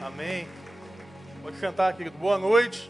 Amém. Pode sentar, querido. Boa noite.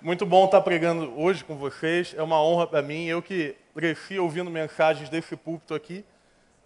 Muito bom estar pregando hoje com vocês. É uma honra para mim. Eu que cresci ouvindo mensagens desse púlpito aqui,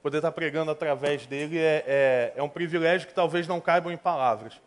poder estar pregando através dele é, é, é um privilégio que talvez não caibam em palavras.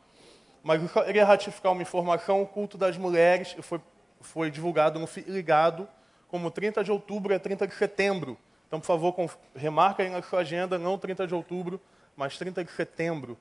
Mas eu só queria ratificar uma informação: o culto das mulheres foi, foi divulgado no Ligado como 30 de outubro a 30 de setembro. Então, por favor, remarca aí na sua agenda, não 30 de outubro, mas 30 de setembro.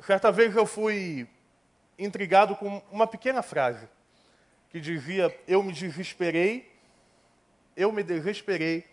Certa vez eu fui intrigado com uma pequena frase que dizia: Eu me desesperei, eu me desesperei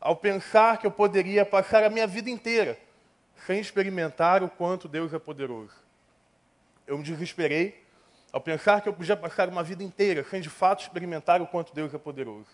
ao pensar que eu poderia passar a minha vida inteira sem experimentar o quanto Deus é poderoso. Eu me desesperei ao pensar que eu podia passar uma vida inteira sem de fato experimentar o quanto Deus é poderoso.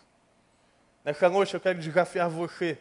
Nessa noite eu quero desafiar você,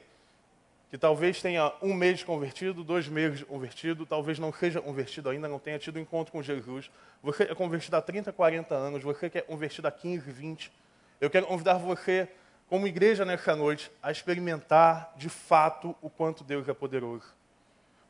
que talvez tenha um mês convertido, dois meses convertido, talvez não seja convertido ainda, não tenha tido encontro com Jesus. Você é convertido há 30, 40 anos, você que é convertido há 15, 20. Eu quero convidar você, como igreja nessa noite, a experimentar de fato o quanto Deus é poderoso.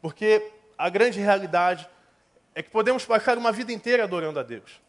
Porque a grande realidade é que podemos passar uma vida inteira adorando a Deus.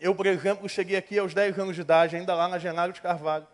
Eu, por exemplo, cheguei aqui aos 10 anos de idade, ainda lá na Genaro de Carvalho.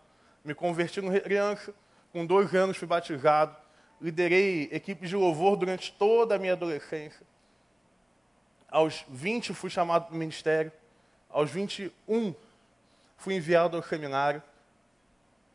Me converti no criança, com dois anos fui batizado. Liderei equipes de louvor durante toda a minha adolescência. Aos 20 fui chamado para o ministério. Aos 21 fui enviado ao seminário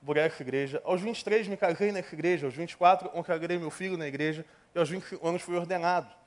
por essa igreja. Aos 23 me casei nessa igreja. Aos 24 consagrei meu filho na igreja. E aos 25 anos fui ordenado.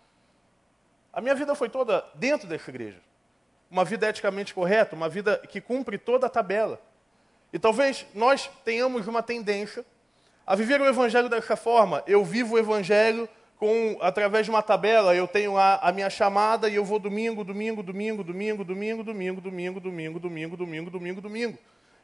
A minha vida foi toda dentro dessa igreja. Uma vida eticamente correta, uma vida que cumpre toda a tabela. E talvez nós tenhamos uma tendência a viver o evangelho dessa forma. Eu vivo o evangelho com através de uma tabela, eu tenho a, a minha chamada e eu vou domingo, domingo, domingo, domingo, domingo, domingo, domingo, domingo, domingo, domingo, domingo, domingo.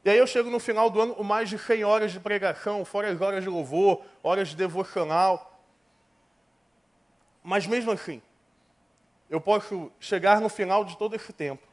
E aí eu chego no final do ano com mais de 100 horas de pregação, fora as horas de louvor, horas de devocional. Mas mesmo assim, eu posso chegar no final de todo esse tempo,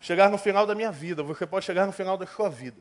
chegar no final da minha vida, você pode chegar no final da sua vida,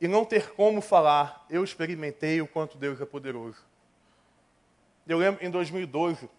e não ter como falar, eu experimentei o quanto Deus é poderoso. Eu lembro em 2012,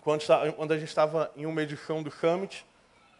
quando, a gente estava em uma edição do Summit,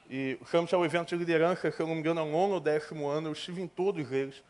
e o Summit é um evento de liderança, se eu não me engano, é o nono ou décimo ano, eu estive em todos eles.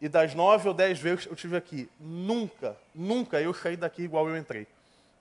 E das nove ou dez vezes eu estive aqui, nunca, nunca eu saí daqui igual eu entrei.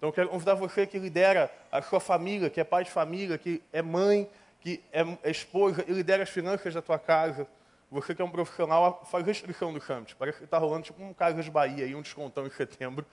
Então eu quero convidar você que lidera a sua família, que é pai de família, que é mãe, que é esposa e lidera as finanças da tua casa. Você que é um profissional, faz restrição do Summit. Parece que está rolando tipo um Casas Bahia e um descontão em setembro.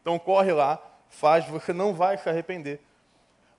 Então corre lá, faz, você não vai se arrepender.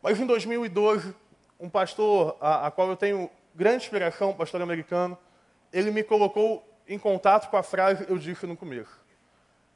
Mas em 2012, um pastor a, a qual eu tenho grande inspiração, um pastor americano, ele me colocou em contato com a frase que eu disse no começo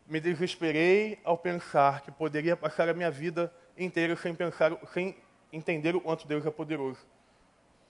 me desesperei ao pensar que poderia passar a minha vida inteira sem pensar, sem entender o quanto Deus é poderoso.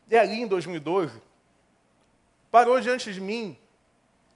E ali em 2012, parou diante de mim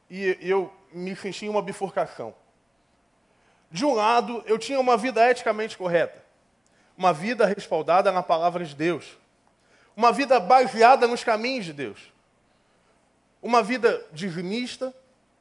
e eu me senti em uma bifurcação. De um lado, eu tinha uma vida eticamente correta, uma vida respaldada na palavra de Deus, uma vida baseada nos caminhos de Deus, uma vida dizimista,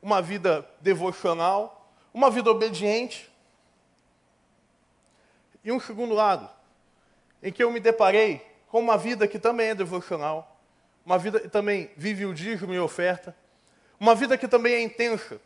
uma vida devocional, uma vida obediente. E um segundo lado, em que eu me deparei com uma vida que também é devocional, uma vida que também vive o dízimo e oferta, uma vida que também é intensa.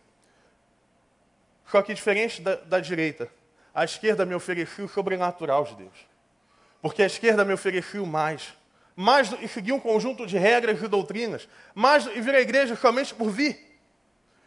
Só que diferente da, da direita, a esquerda me ofereceu o sobrenatural de Deus. Porque a esquerda me ofereceu mais. Mais do, e seguir um conjunto de regras e doutrinas. Mais do, e vir à igreja somente por vir.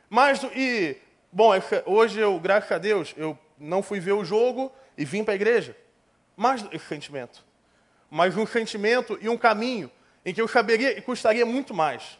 Mais do, e Bom, é hoje eu, graças a Deus, eu não fui ver o jogo e vim para a igreja. Mais esse sentimento. Mas um sentimento e um caminho em que eu saberia e custaria muito mais.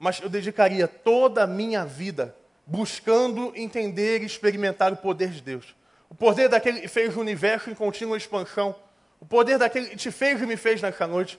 Mas eu dedicaria toda a minha vida buscando entender e experimentar o poder de Deus. O poder daquele que fez o universo em contínua expansão. O poder daquele que te fez e me fez nessa noite.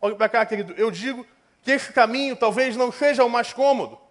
Olha para cá, querido. Eu digo que esse caminho talvez não seja o mais cômodo.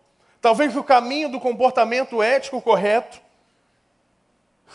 Talvez o caminho do comportamento ético correto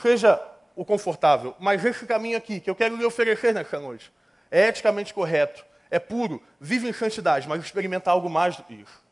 seja o confortável, mas esse caminho aqui, que eu quero lhe oferecer nessa noite, é eticamente correto, é puro, vive em santidade, mas experimenta algo mais do que isso.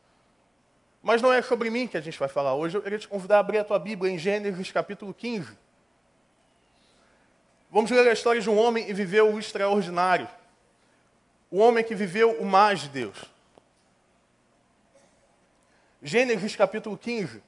Mas não é sobre mim que a gente vai falar hoje. Eu queria te convidar a abrir a tua Bíblia em Gênesis capítulo 15. Vamos ler a história de um homem que viveu o extraordinário. O homem que viveu o mais de Deus. Gênesis capítulo 15.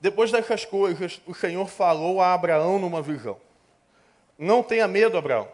Depois dessas coisas, o Senhor falou a Abraão numa visão: Não tenha medo, Abraão.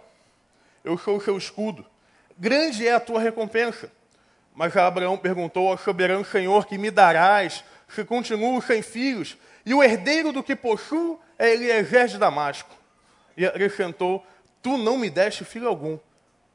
Eu sou o seu escudo. Grande é a tua recompensa. Mas Abraão perguntou ao soberano Senhor: Que me darás se continuo sem filhos? E o herdeiro do que possuo é Eliezer de Damasco. E acrescentou: Tu não me deste filho algum.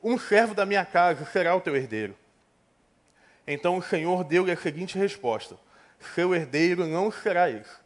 Um servo da minha casa será o teu herdeiro. Então o Senhor deu-lhe a seguinte resposta: Seu herdeiro não será esse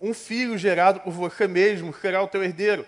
um filho gerado por você mesmo será o teu herdeiro.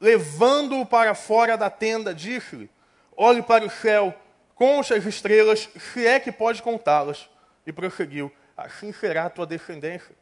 Levando-o para fora da tenda, disse-lhe: Olhe para o céu, conte as estrelas, se é que pode contá-las. E prosseguiu: Assim será a tua descendência.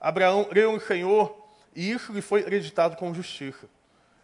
Abraão creu no Senhor, e isso lhe foi acreditado com justiça.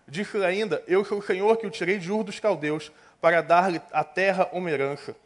Disse-lhe ainda: Eu sou o Senhor que o tirei de Ur dos Caldeus, para dar-lhe a terra uma herança.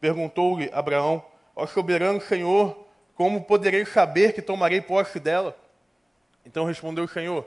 Perguntou-lhe Abraão: Ó soberano Senhor, como poderei saber que tomarei posse dela? Então respondeu o Senhor: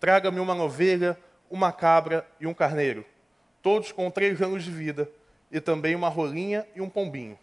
Traga-me uma ovelha, uma cabra e um carneiro, todos com três anos de vida, e também uma rolinha e um pombinho.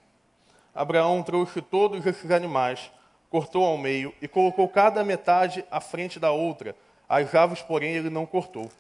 Abraão trouxe todos esses animais, cortou ao meio e colocou cada metade à frente da outra. As aves, porém, ele não cortou.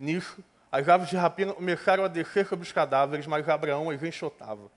Nisso, as aves de rapina começaram a descer sobre os cadáveres, mas Abraão as enxotava.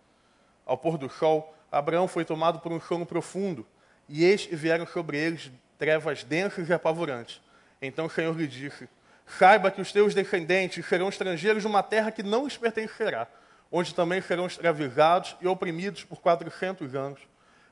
Ao pôr do sol, Abraão foi tomado por um sono profundo, e eis vieram sobre eles trevas densas e apavorantes. Então o Senhor lhe disse: Saiba que os teus descendentes serão estrangeiros numa terra que não lhes pertencerá, onde também serão escravizados e oprimidos por quatrocentos anos.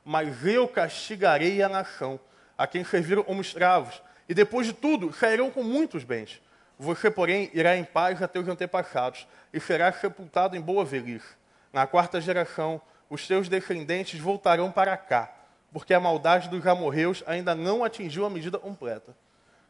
Mas eu castigarei a nação, a quem serviram como escravos, e depois de tudo sairão com muitos bens. Você, porém, irá em paz a teus antepassados, e será sepultado em boa velhice. Na quarta geração, os teus descendentes voltarão para cá porque a maldade dos amorreus ainda não atingiu a medida completa.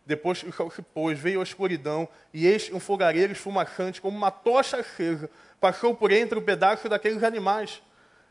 Depois que o sol se pôs, veio a escuridão, e eis um fogareiro esfumachante, como uma tocha acesa, passou por entre o pedaço daqueles animais.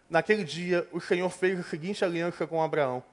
Naquele dia, o Senhor fez a seguinte aliança com Abraão: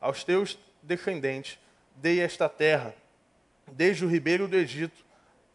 Aos teus descendentes dei esta terra, desde o ribeiro do Egito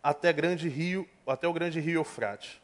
até, grande rio, até o grande rio Eufrates,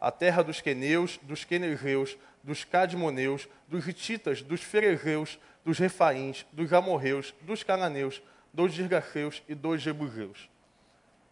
a terra dos queneus, dos quenezeus, dos cadmoneus, dos hititas, dos ferezeus, dos refaíns, dos amorreus, dos cananeus, dos girgaceus e dos jebuseus.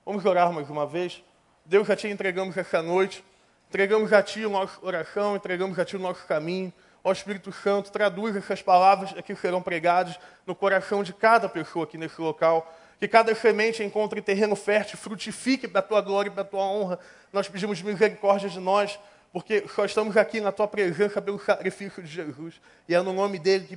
Vamos orar mais uma vez? Deus, já te entregamos essa noite, entregamos a ti o nosso oração, entregamos a ti o nosso caminho. Ó Espírito Santo, traduz essas palavras que serão pregadas no coração de cada pessoa aqui nesse local. Que cada semente encontre terreno fértil, frutifique para a tua glória e para a tua honra. Nós pedimos misericórdia de nós porque só estamos aqui na tua presença pelo sacrifício de Jesus. E é no nome dele que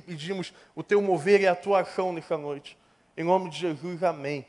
pedimos o teu mover e a tua ação nessa noite. Em nome de Jesus, amém.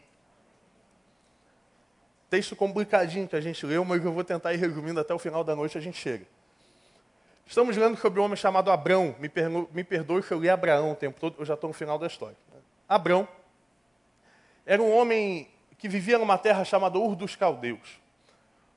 Texto complicadinho que a gente leu, mas eu vou tentar ir resumindo até o final da noite a gente chega. Estamos lendo sobre um homem chamado Abrão. Me, me perdoe se eu li Abraão o tempo todo, eu já estou no final da história. Abrão era um homem que vivia numa terra chamada Ur dos Caldeus.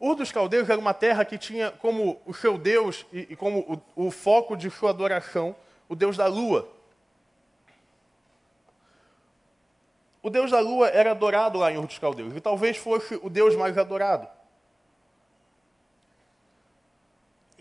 Ur dos Caldeus era uma terra que tinha como o seu Deus e, e como o, o foco de sua adoração o Deus da lua. O Deus da lua era adorado lá em Ur dos Caldeus, e talvez fosse o Deus mais adorado.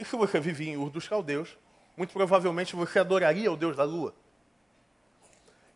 E se você vivia em Ur dos Caldeus, muito provavelmente você adoraria o Deus da lua.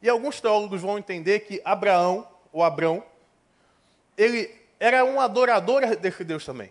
E alguns teólogos vão entender que Abraão, ou Abrão, ele era um adorador desse Deus também.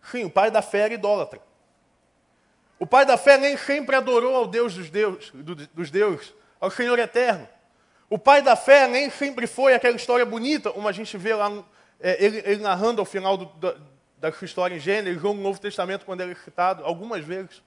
Sim, o pai da fé era idólatra. O pai da fé nem sempre adorou ao Deus dos, Deus, dos deuses, ao Senhor eterno. O pai da fé nem sempre foi aquela história bonita, como a gente vê lá, é, ele, ele, narrando ao final do, da sua história em Gênesis, ou no Novo Testamento, quando ele é citado, algumas vezes.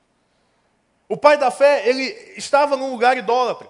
O pai da fé, ele estava num lugar idólatra.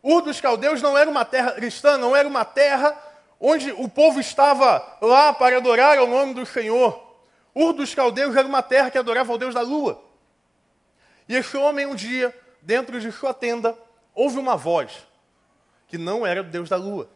Ur dos caldeus não era uma terra cristã, não era uma terra onde o povo estava lá para adorar ao nome do Senhor. Ur dos caldeus era uma terra que adorava ao Deus da lua. E esse homem, um dia, dentro de sua tenda, ouve uma voz que não era o Deus da lua.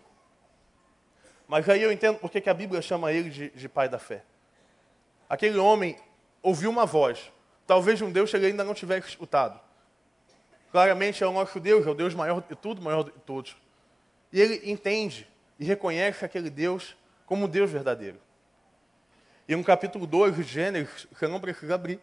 Mas aí eu entendo porque que a Bíblia chama ele de, de pai da fé. Aquele homem ouviu uma voz. Talvez um Deus que ele ainda não tivesse escutado. Claramente é o nosso Deus, é o Deus maior de tudo, maior de todos. E ele entende e reconhece aquele Deus como Deus verdadeiro. E no capítulo 2 de Gênesis, você não precisa abrir,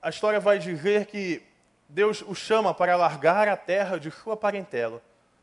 a história vai dizer que Deus o chama para largar a terra de sua parentela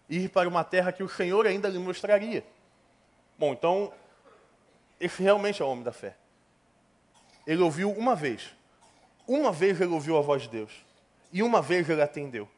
e ir para uma terra que o Senhor ainda lhe mostraria. Bom, então, esse realmente é o homem da fé. Ele ouviu uma vez. Uma vez ele ouviu a voz de Deus. E uma vez ele atendeu.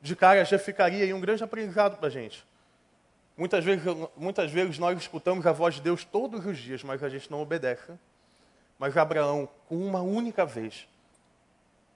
De cara já ficaria aí um grande aprendizado para a gente. Muitas vezes, muitas vezes nós escutamos a voz de Deus todos os dias, mas a gente não obedece. Mas Abraão, com uma única vez,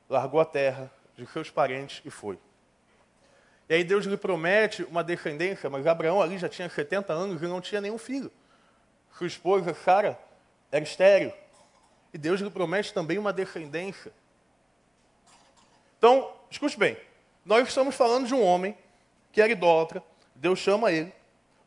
largou a terra de seus parentes e foi. E aí Deus lhe promete uma descendência, mas Abraão ali já tinha 70 anos e não tinha nenhum filho. Sua esposa, Sara, era estéril. E Deus lhe promete também uma descendência. Então, escute bem. Nós estamos falando de um homem que era idólatra. Deus chama ele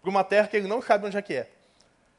para uma terra que ele não sabe onde é que é.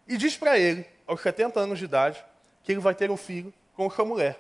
E diz para ele, aos 70 anos de idade, que ele vai ter um filho com sua mulher,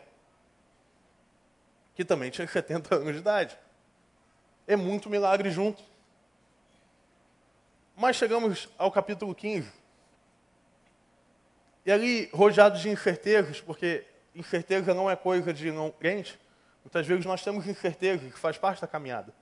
que também tinha 70 anos de idade. É muito milagre junto. Mas chegamos ao capítulo 15. E ali, rodeado de incertezas, porque incerteza não é coisa de não crente, muitas vezes nós temos incerteza que faz parte da caminhada.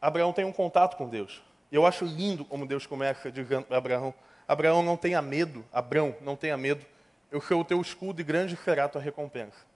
Abraão tem um contato com Deus. E eu acho lindo como Deus começa dizendo para Abraão: Abraão, não tenha medo, Abraão, não tenha medo, eu sou o teu escudo e grande será a tua recompensa.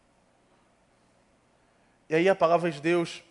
E aí a palavra de Deus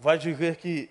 vai dizer que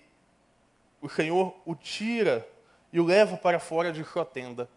o Senhor o tira e o leva para fora de sua tenda.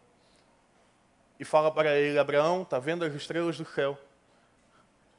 E fala para ele: Abraão, está vendo as estrelas do céu?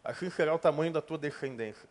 Assim será o tamanho da tua descendência.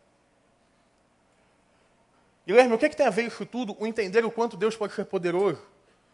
Guilherme, o que, é que tem a ver isso tudo? O entender o quanto Deus pode ser poderoso.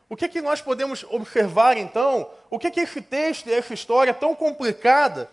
O que, é que nós podemos observar então? O que, é que esse texto e essa história tão complicada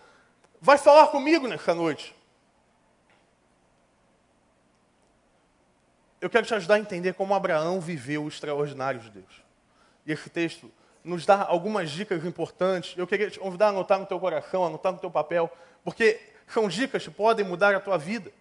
vai falar comigo nessa noite? Eu quero te ajudar a entender como Abraão viveu o extraordinário de Deus. E esse texto nos dá algumas dicas importantes. Eu queria te convidar a anotar no teu coração, anotar no teu papel, porque são dicas que podem mudar a tua vida.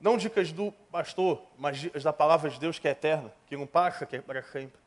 Não dicas do pastor, mas dicas da palavra de Deus que é eterna, que não passa, que é para sempre.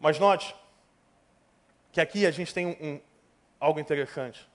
Mas note que aqui a gente tem um, um, algo interessante.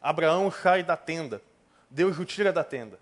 Abraão sai da tenda. Deus o tira da tenda.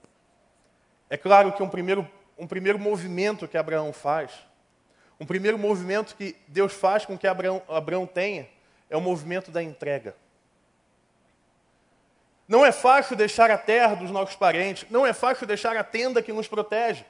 É claro que um primeiro, um primeiro movimento que Abraão faz, um primeiro movimento que Deus faz com que Abraão, Abraão tenha, é o movimento da entrega. Não é fácil deixar a terra dos nossos parentes, não é fácil deixar a tenda que nos protege.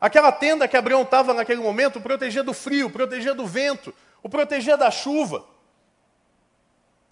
Aquela tenda que Abraão estava naquele momento protegia do frio, protegia do vento, o protegia da chuva.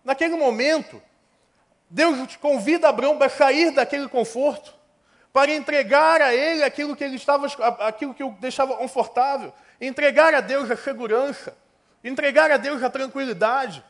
Naquele momento, Deus convida Abraão para sair daquele conforto, para entregar a ele aquilo que ele estava, aquilo que o deixava confortável, entregar a Deus a segurança, entregar a Deus a tranquilidade.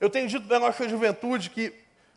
Eu tenho dito para a nossa juventude que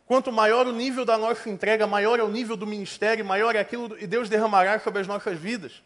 quanto maior o nível da nossa entrega, maior é o nível do ministério, maior é aquilo que Deus derramará sobre as nossas vidas.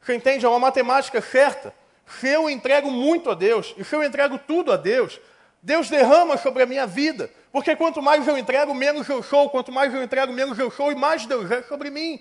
Você entende? É uma matemática certa. Se eu entrego muito a Deus, e se eu entrego tudo a Deus, Deus derrama sobre a minha vida. Porque quanto mais eu entrego, menos eu sou. Quanto mais eu entrego, menos eu sou, e mais Deus é sobre mim.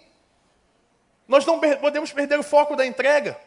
Nós não podemos perder o foco da entrega.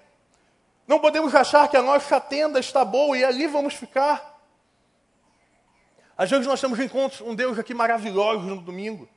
Não podemos achar que a nossa tenda está boa e ali vamos ficar. Às vezes nós temos encontros com Deus aqui maravilhoso no domingo.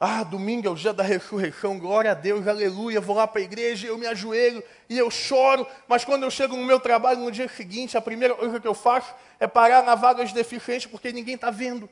Ah, domingo é o dia da ressurreição, glória a Deus, aleluia. Vou lá para a igreja, eu me ajoelho e eu choro. Mas quando eu chego no meu trabalho no dia seguinte, a primeira coisa que eu faço é parar na vaga de deficiente porque ninguém está vendo.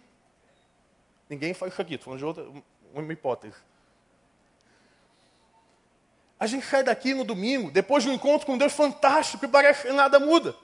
Ninguém faz isso aqui, estou falando de outra, uma hipótese. A gente sai daqui no domingo, depois de um encontro com Deus fantástico, e parece que nada muda.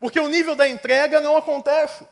Porque o nível da entrega não acontece.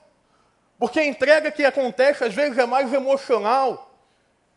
Porque a entrega que acontece às vezes é mais emocional.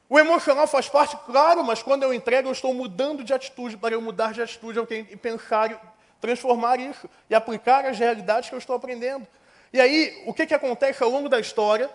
O emocional faz parte, claro, mas quando eu entrego, eu estou mudando de atitude. Para eu mudar de atitude, eu tenho que pensar, transformar isso e aplicar as realidades que eu estou aprendendo. E aí, o que, que acontece ao longo da história?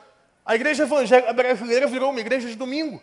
A igreja evangélica brasileira virou uma igreja de domingo,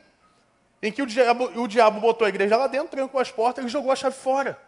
em que o diabo, o diabo botou a igreja lá dentro, trancou as portas e jogou a chave fora.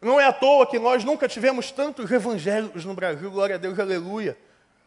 Não é à toa que nós nunca tivemos tantos evangélicos no Brasil, glória a Deus, aleluia.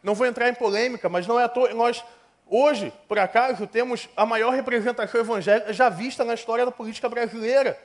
Não vou entrar em polêmica, mas não é à toa. Nós, hoje, por acaso, temos a maior representação evangélica já vista na história da política brasileira.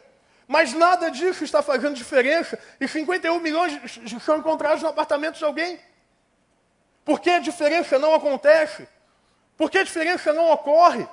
Mas nada disso está fazendo diferença e 51 milhões são encontrados no apartamento de alguém. Por que a diferença não acontece? Por que a diferença não ocorre?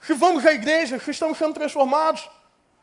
Se vamos à igreja, se estamos sendo transformados.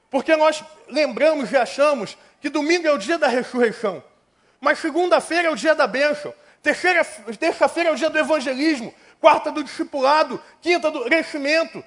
Porque nós lembramos e achamos que domingo é o dia da ressurreição. Mas segunda-feira é o dia da bênção. Terça-feira é o dia do evangelismo. Quarta do discipulado. Quinta do crescimento.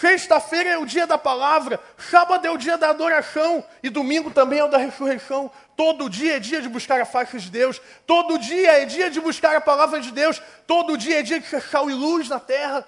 Sexta-feira é o dia da palavra, sábado é o dia da adoração e domingo também é o da ressurreição. Todo dia é dia de buscar a face de Deus, todo dia é dia de buscar a palavra de Deus, todo dia é dia de sal e luz na terra.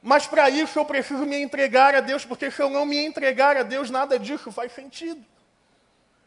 Mas para isso eu preciso me entregar a Deus, porque se eu não me entregar a Deus, nada disso faz sentido.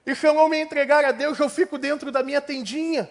E se eu não me entregar a Deus, eu fico dentro da minha tendinha.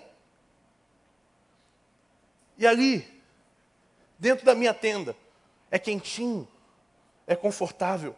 E ali, dentro da minha tenda, é quentinho, é confortável,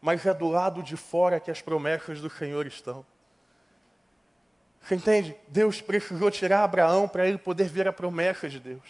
mas é do lado de fora que as promessas do Senhor estão. Você entende? Deus precisou tirar Abraão para ele poder ver a promessa de Deus.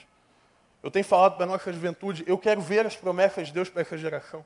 Eu tenho falado para a nossa juventude, eu quero ver as promessas de Deus para essa geração.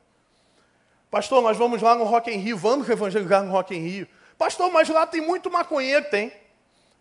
Pastor, nós vamos lá no Rock em Rio, vamos evangelizar no Rock em Rio. Pastor, mas lá tem muito maconheiro, tem.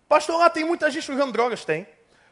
Pastor, lá tem muita gente usando drogas, tem.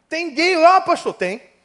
Tem gay lá, pastor, tem.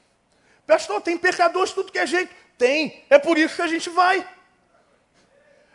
Pastor, tem pecadores tudo que é jeito. Tem. É por isso que a gente vai.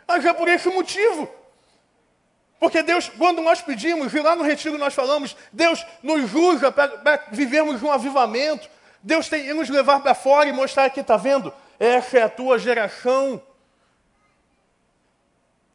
Mas é por esse motivo. Porque Deus, quando nós pedimos, e lá no retiro nós falamos, Deus nos usa para vivermos um avivamento. Deus tem que nos levar para fora e mostrar que está vendo? Essa é a tua geração.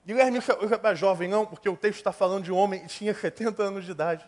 Guilherme, isso é para jovem, não, porque o texto está falando de um homem que tinha 70 anos de idade.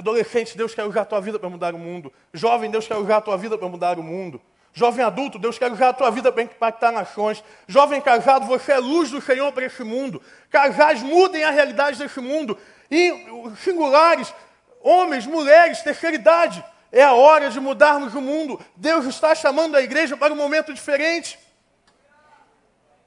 Adolescente, Deus quer usar a tua vida para mudar o mundo. Jovem, Deus quer usar a tua vida para mudar o mundo. Jovem adulto, Deus quer usar a tua vida para impactar nações. Jovem casado, você é luz do Senhor para esse mundo. Casais, mudem a realidade desse mundo. E singulares, homens, mulheres, terceira idade. É a hora de mudarmos o mundo. Deus está chamando a igreja para um momento diferente.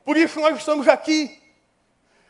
Por isso nós estamos aqui.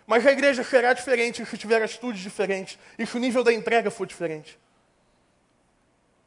Mas a igreja será diferente se tiver atitudes diferentes e se o nível da entrega for diferente.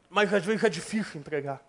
Mas às vezes é difícil entregar.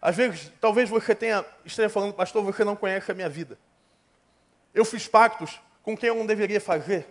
Às vezes, talvez você tenha, esteja falando, pastor, você não conhece a minha vida. Eu fiz pactos com quem eu não deveria fazer.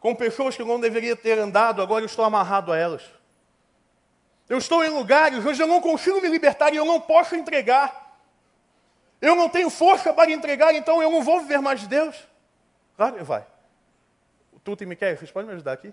Com pessoas que eu não deveria ter andado, agora eu estou amarrado a elas. Eu estou em lugares onde eu não consigo me libertar e eu não posso entregar. Eu não tenho força para entregar, então eu não vou viver mais de Deus. Claro vai. O Tuto e Miquel, vocês podem me ajudar aqui?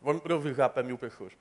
Vamos improvisar para mil pessoas.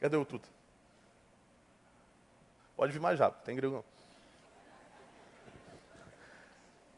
Cadê o Tuto? Pode vir mais rápido, tem grego não.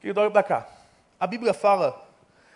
Querido, olha para cá. A Bíblia fala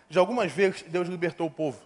de algumas vezes que Deus libertou o povo.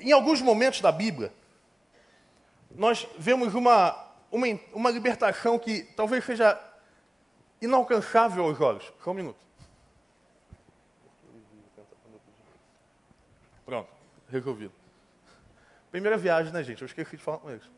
Em alguns momentos da Bíblia, nós vemos uma uma, uma libertação que talvez seja inalcançável aos olhos. Só um minuto. Pronto, resolvido. Primeira viagem, né, gente? Eu esqueci de falar com eles.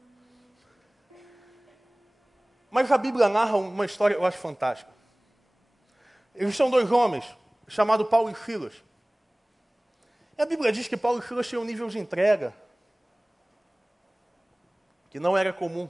Mas a Bíblia narra uma história, eu acho fantástica. Eles são dois homens, chamados Paulo e Silas. E a Bíblia diz que Paulo e Silas tinham um nível de entrega que não era comum.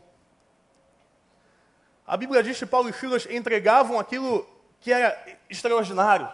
A Bíblia diz que Paulo e Silas entregavam aquilo que era extraordinário.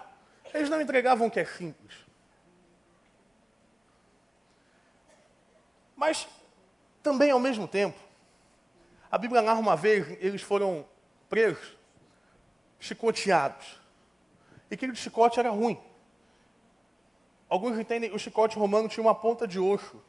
Eles não entregavam o que é simples. Mas, também ao mesmo tempo, a Bíblia narra uma vez, eles foram presos, chicoteados. E aquele chicote era ruim. Alguns entendem que o chicote romano tinha uma ponta de osso.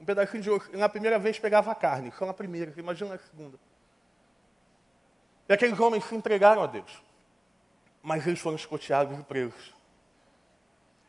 Um pedacinho de osso. E na primeira vez pegava a carne, só na primeira, imagina na segunda. E aqueles homens se entregaram a Deus. Mas eles foram escoteados e presos.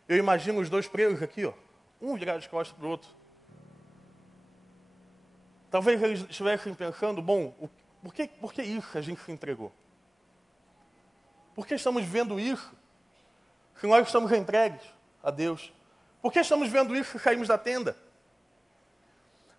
Eu imagino os dois presos aqui, ó, um virado de costas para o outro. Talvez eles estivessem pensando, bom, por que, por que isso a gente se entregou? Por que estamos vendo isso se nós estamos entregues a Deus? Por que estamos vendo isso se saímos da tenda?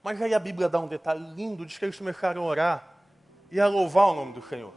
Mas aí a Bíblia dá um detalhe lindo, diz que eles começaram a orar e a louvar o nome do Senhor.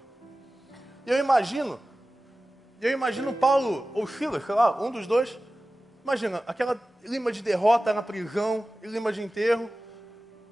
E eu imagino, eu imagino Paulo ou Silas, sei lá, um dos dois. Imagina, aquela lima de derrota na prisão, lima de enterro.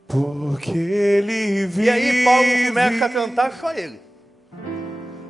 Porque ele vive. E aí Paulo começa a cantar só ele.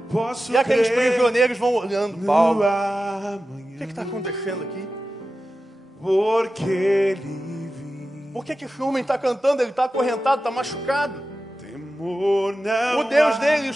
Posso E aqueles prisioneiros vão olhando Paulo. O que está acontecendo aqui? Porque ele vive. Por que, que esse homem está cantando? Ele está acorrentado, está machucado. O Deus dele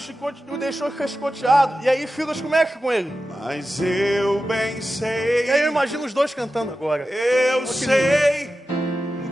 o, deixou ser chicoteado. E aí Silas começa com ele. Mas eu bem sei. E aí eu imagino os dois cantando agora. Eu que sei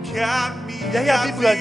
que a minha E aí a Bíblia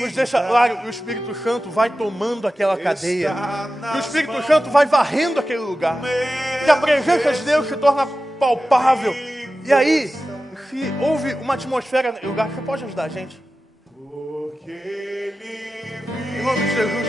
nos deixa claro que o Espírito Santo vai tomando aquela cadeia. Que o Espírito Santo vai varrendo aquele lugar. Que a presença de Deus se torna palpável. E aí, se houve uma atmosfera no lugar, você pode ajudar a gente? Nome de Jesus.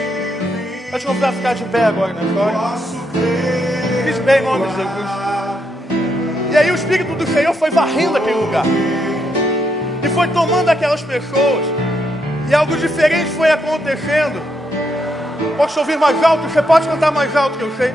Eu te convidar a ficar de pé agora hora. posso crer. Fique em nome de Jesus. E aí o Espírito do Senhor foi varrendo aquele lugar. E foi tomando aquelas pessoas. E algo diferente foi acontecendo. Posso ouvir mais alto? Você pode cantar mais alto que eu sei.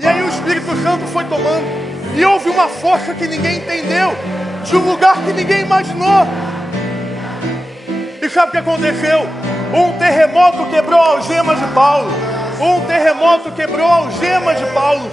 E aí o Espírito Santo foi tomando. E houve uma força que ninguém entendeu. De um lugar que ninguém imaginou. E sabe o que aconteceu? Um terremoto quebrou a algema de Paulo. Um terremoto quebrou a algema de Paulo.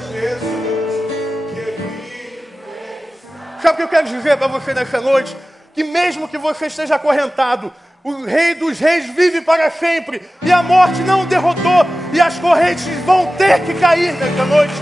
Sabe o que eu quero dizer para você nessa noite? Que mesmo que você esteja acorrentado, o Rei dos Reis vive para sempre. E a morte não derrotou. E as correntes vão ter que cair nessa noite.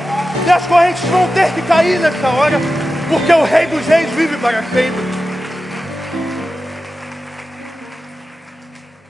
E as correntes vão ter que cair nessa hora. Porque o Rei dos Reis vive para sempre.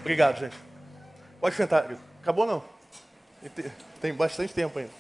Obrigado, gente. Pode sentar. Acabou não? Tem bastante tempo ainda.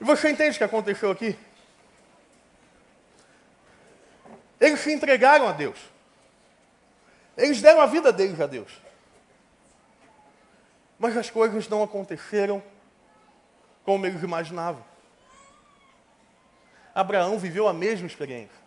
E você entende o que aconteceu aqui? Eles se entregaram a Deus. Eles deram a vida deles a Deus. Mas as coisas não aconteceram como eles imaginavam. Abraão viveu a mesma experiência.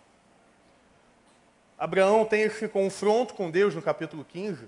Abraão tem esse confronto com Deus no capítulo 15,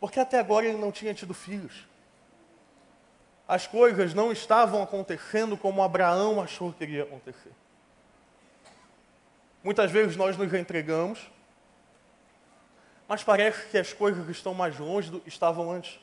porque até agora ele não tinha tido filhos. As coisas não estavam acontecendo como Abraão achou que iria acontecer. Muitas vezes nós nos entregamos, mas parece que as coisas estão mais longe do que estavam antes.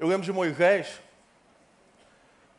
Eu lembro de Moisés.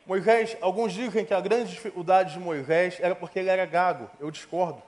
Moisés, alguns dizem que a grande dificuldade de Moisés era porque ele era gago. Eu discordo.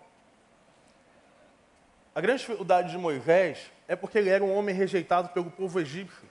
A grande dificuldade de Moisés é porque ele era um homem rejeitado pelo povo egípcio.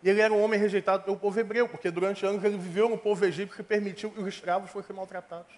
E ele era um homem rejeitado pelo povo hebreu, porque durante anos ele viveu no povo egípcio e permitiu que os escravos fossem maltratados.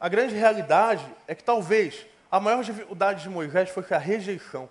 A grande realidade é que talvez a maior dificuldade de Moisés fosse a rejeição.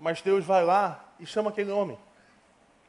Mas Deus vai lá e chama aquele homem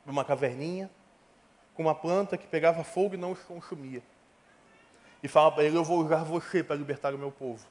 para uma caverninha, com uma planta que pegava fogo e não se consumia. E fala para ele: Eu vou usar você para libertar o meu povo.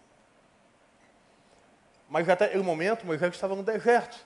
Mas até aquele momento, Moisés estava no deserto.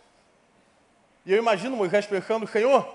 E eu imagino Moisés pensando: Senhor,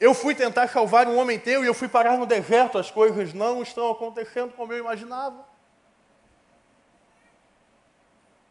eu fui tentar salvar um homem teu e eu fui parar no deserto, as coisas não estão acontecendo como eu imaginava.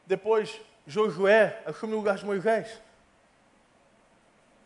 Depois, Josué assume o lugar de Moisés.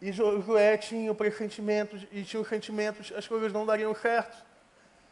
E Josué tinha o pressentimento e tinha os sentimentos, as coisas não dariam certo.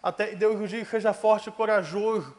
Até Deus nos diz, seja forte e corajoso.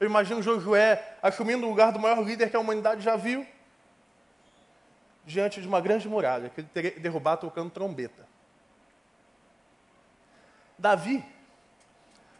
Eu imagino Josué assumindo o lugar do maior líder que a humanidade já viu, diante de uma grande muralha, que ele teria derrubar tocando trombeta. Davi.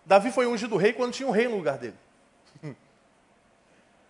Davi foi ungido rei quando tinha um rei no lugar dele.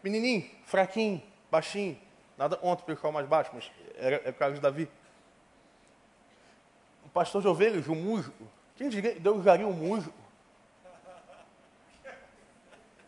Menininho, fraquinho, baixinho. Nada ontem o pessoal mais baixo, mas era, era o caso de Davi. O pastor de ovelhas, o músico. Quem diria, Deus usaria um músico?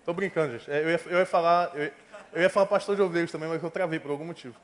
Estou brincando, gente. Eu ia, eu ia falar, eu eu ia falar pastor de ovelhas também, mas eu travei por algum motivo.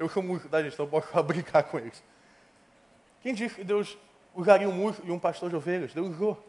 Eu sou músico, tá, gente? Então eu posso brincar com eles. Quem disse que Deus usaria um músico e um pastor de ovelhas? Deus usou.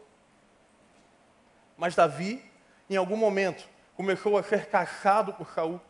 Mas Davi, em algum momento, começou a ser caçado por Saul.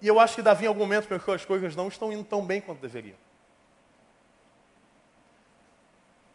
E eu acho que Davi, em algum momento, pensou as coisas não estão indo tão bem quanto deveriam.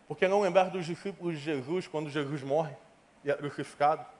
Porque não lembrar dos discípulos de Jesus quando Jesus morre e é crucificado?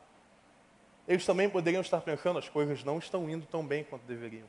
Eles também poderiam estar pensando, as coisas não estão indo tão bem quanto deveriam.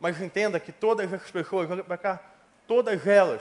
Mas entenda que todas as pessoas, olha para cá, todas elas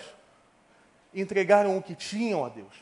entregaram o que tinham a Deus.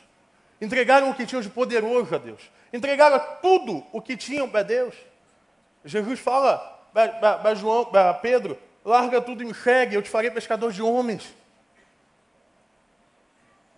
Entregaram o que tinham de poderoso a Deus. Entregaram tudo o que tinham para Deus. Jesus fala para João, para Pedro, larga tudo e me segue, eu te farei pescador de homens.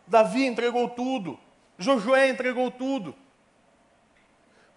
Davi entregou tudo. Josué entregou tudo.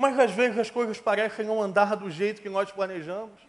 Mas às vezes as coisas parecem não andar do jeito que nós planejamos.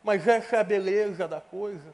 Mas essa é a beleza da coisa.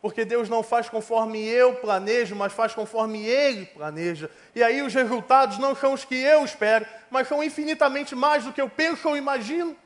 Porque Deus não faz conforme eu planejo, mas faz conforme Ele planeja. E aí os resultados não são os que eu espero, mas são infinitamente mais do que eu penso ou imagino.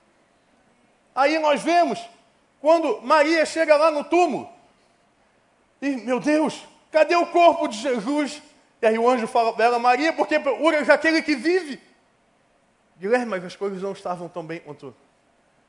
Aí nós vemos, quando Maria chega lá no túmulo, e meu Deus, cadê o corpo de Jesus? E aí o anjo fala para ela, Maria, porque procuras aquele que vive. Guilherme, mas as coisas não estavam tão bem quanto,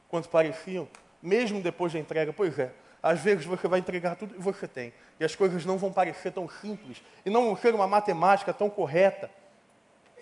quanto pareciam, mesmo depois da entrega. Pois é, às vezes você vai entregar tudo que você tem, e as coisas não vão parecer tão simples, e não vão ser uma matemática tão correta,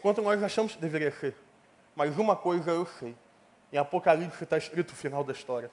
quanto nós achamos que deveria ser. Mas uma coisa eu sei, em Apocalipse está escrito o final da história.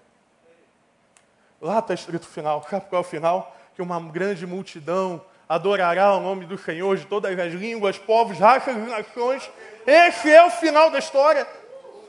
Lá está escrito o final. Sabe qual é o final? Que uma grande multidão adorará o nome do Senhor de todas as línguas, povos, raças e nações. Esse é o final da história.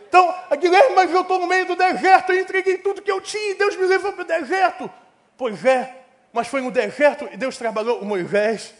Então, Guilherme, mas eu estou no meio do deserto, eu entreguei tudo que eu tinha e Deus me levou para o deserto. Pois é, mas foi no deserto e Deus trabalhou com Moisés.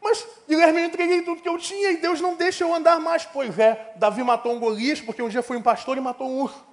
Mas, Guilherme, eu entreguei tudo que eu tinha e Deus não deixa eu andar mais. Pois é, Davi matou um Golias porque um dia foi um pastor e matou um urso.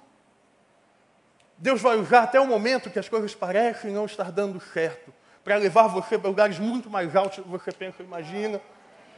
Deus vai usar até o momento que as coisas parecem não estar dando certo para levar você para lugares muito mais altos do que você pensa e imagina.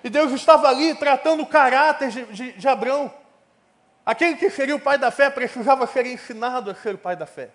E Deus estava ali tratando o caráter de, de, de Abraão. Aquele que seria o pai da fé precisava ser ensinado a ser o pai da fé.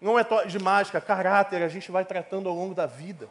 Não é de mágica, caráter, a gente vai tratando ao longo da vida.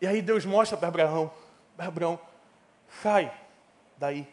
E aí Deus mostra para Abraão, Abraão, sai daí.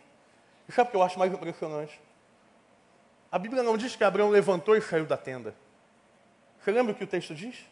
E sabe o que eu acho mais impressionante? A Bíblia não diz que Abraão levantou e saiu da tenda. Você lembra o que o texto diz?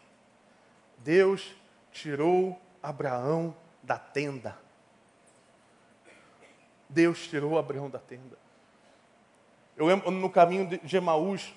Deus tirou Abraão da tenda. Deus tirou Abraão da tenda. Eu lembro no caminho de Emaús,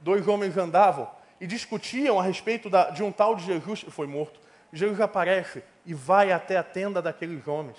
dois homens andavam e discutiam a respeito da, de um tal de Jesus que foi morto. Jesus aparece e vai até a tenda daqueles homens.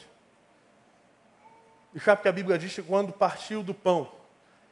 E sabe que a Bíblia diz que quando partiu do pão,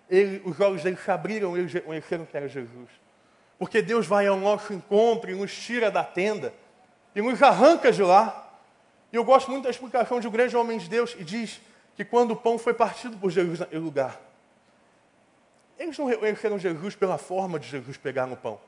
ele, os olhos deles se abriram e eles reconheceram que era Jesus. Porque Deus vai ao nosso encontro e nos tira da tenda e nos arranca de lá. E eu gosto muito da explicação de um grande homem de Deus e diz que quando o pão foi partido por Jesus naquele lugar, eles não reconheceram Jesus pela forma de Jesus pegar no pão,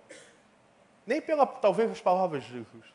nem pela, talvez, as palavras de Jesus.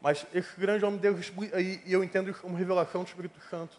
Mas esse grande homem de Deus e eu entendo isso como revelação do Espírito Santo,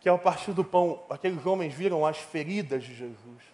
que ao partir do pão, aqueles homens viram as feridas de Jesus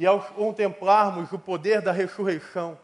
e ao contemplarmos o poder da ressurreição,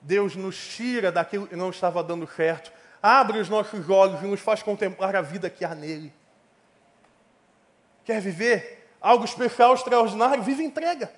Deus nos tira daquilo que não estava dando certo, abre os nossos olhos e nos faz contemplar a vida que há nele. Quer viver algo especial, extraordinário? Vive entrega.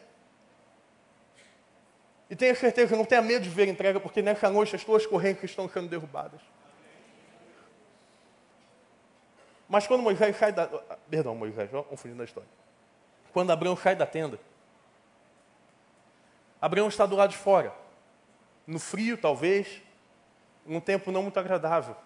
E tenha certeza, não tenha medo de ver entrega, porque nessa noite as tuas correntes estão sendo derrubadas. Mas quando Moisés sai da. Perdão, Moisés, confundindo a história. Quando Abraão sai da tenda, Abraão está do lado de fora, no frio talvez, num tempo não muito agradável.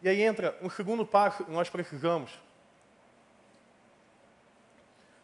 E aí entra um segundo passo que nós precisamos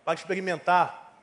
para experimentar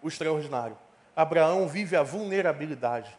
o extraordinário. Abraão vive a vulnerabilidade.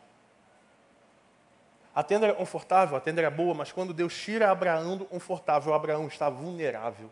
A tenda era confortável, a tenda era boa, mas quando Deus tira Abraão do confortável, Abraão está vulnerável.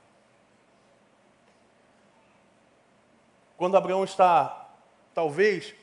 Quando Abraão está, talvez,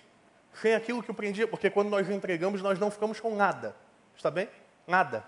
sem aquilo que eu prendia, porque quando nós entregamos, nós não ficamos com nada. Está bem? Nada.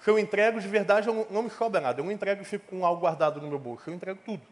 Se eu entrego de verdade, eu não, não me sobra nada. Eu não entrego e fico com algo guardado no meu bolso. Eu entrego tudo.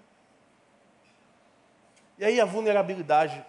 E aí a vulnerabilidade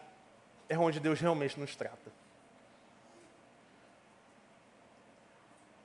é onde Deus realmente nos trata.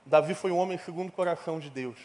Davi foi um homem segundo o coração de Deus.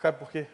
Sabe por quê?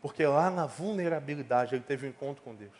Porque lá na vulnerabilidade ele teve um encontro com Deus.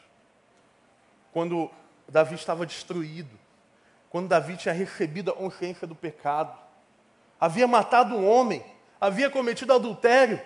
Quando Davi estava destruído. Quando Davi tinha recebido a consciência do pecado. Havia matado um homem. havia cometido adultério,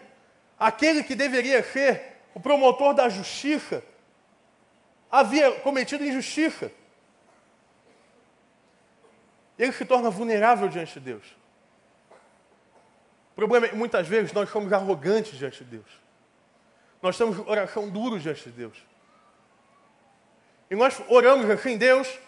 aquele que deveria ser o promotor da justiça, havia cometido injustiça. Ele se torna vulnerável diante de Deus. O problema é que muitas vezes nós somos arrogantes diante de Deus. Nós temos oração duro diante de Deus. E nós oramos assim, Deus,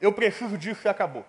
eu preciso disso e acabou.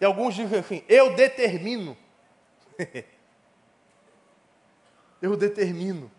E alguns dizem assim, eu determino. eu determino.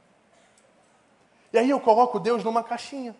E aí eu coloco Deus numa caixinha.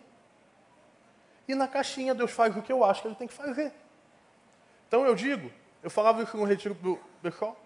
E na caixinha Deus faz o que eu acho que ele tem que fazer. Então eu digo, eu falava isso no retiro do pessoal.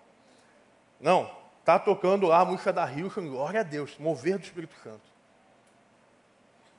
Não, tá tocando lá a música da Hilson, glória a Deus, mover do Espírito Santo.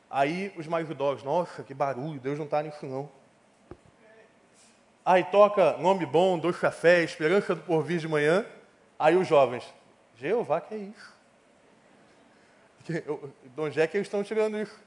Aí os mais idosos, nossa, que barulho, Deus não está nisso não. Aí toca nome bom, dois cafés, esperança do porvir de manhã. Aí os jovens, Jeová, que é isso? De onde é que eles estão tirando isso?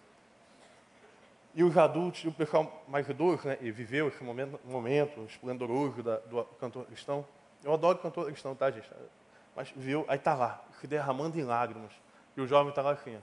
E os adultos, o pessoal mais idoso, né, e viveu esse momento, momento esplendoroso da, do cantor cristão. Eu adoro cantor cristão, tá, gente? Mas viu, aí está lá, se derramando em lágrimas. E o jovem está lá assim.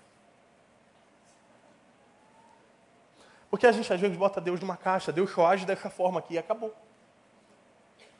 Porque a gente às vezes bota Deus numa caixa, Deus só age dessa forma aqui e acabou.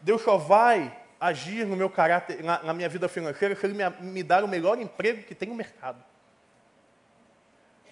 Deus só vai agir no meu caráter, na, na minha vida financeira, se Ele me, me dar o melhor emprego que tem no mercado.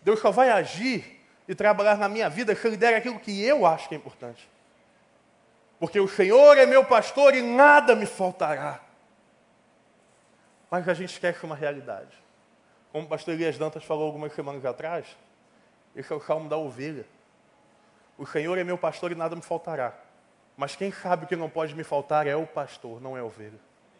Deus só vai agir e trabalhar na minha vida se Ele der aquilo que eu acho que é importante. Porque o Senhor é meu pastor e nada me faltará. Mas a gente esquece uma realidade. Como o pastor Elias Dantas falou algumas semanas atrás, esse é o salmo da ovelha. O Senhor é meu pastor e nada me faltará. Mas quem sabe que não pode me faltar é o pastor, não é a ovelha.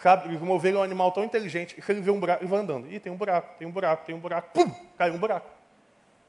Sabe, uma ovelha é um animal tão inteligente que ele vê um buraco e vai andando. Ih, tem um buraco, tem um buraco, tem um buraco, pum, cai um buraco.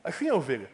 Assim é a ovelha.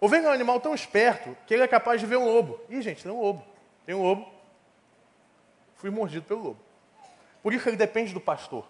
Ovelha é um animal tão esperto que ele é capaz de ver um lobo. Ih, gente, tem um lobo. Tem um lobo. Fui mordido pelo lobo. Por isso ele depende do pastor.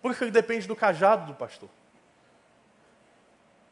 Por isso ele depende do cajado do pastor.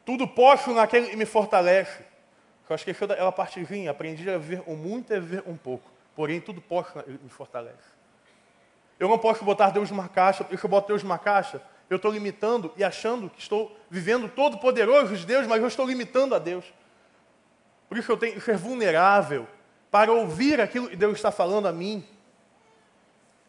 Tudo posso naquele que me fortalece. Eu acho que ela partezinha, aprendi a ver o muito e a ver um pouco. Porém, tudo posso me fortalece. Eu não posso botar Deus numa caixa, porque se eu boto Deus numa caixa, eu estou limitando e achando que estou vivendo todo poderoso de Deus, mas eu estou limitando a Deus. Por isso eu tenho que ser vulnerável para ouvir aquilo que Deus está falando a mim.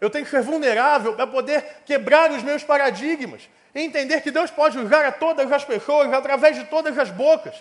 Eu tenho que ser vulnerável para poder quebrar os meus paradigmas e entender que Deus pode usar a todas as pessoas através de todas as bocas.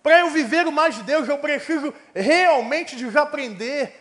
Para eu viver o mais de Deus, eu preciso realmente desaprender.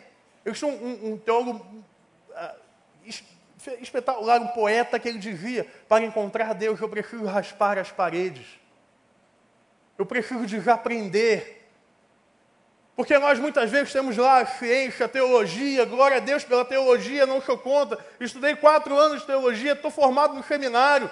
Eu sou um, um teólogo uh, espetacular, um poeta que ele dizia: para encontrar Deus, eu preciso raspar as paredes. Eu preciso desaprender. Porque nós muitas vezes temos lá a ciência, a teologia, glória a Deus pela teologia, não sou contra. Estudei quatro anos de teologia, estou formado no seminário.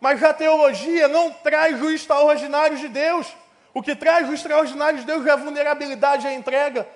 Mas a teologia não traz o extraordinário de Deus. O que traz o extraordinário de Deus é a vulnerabilidade, a entrega.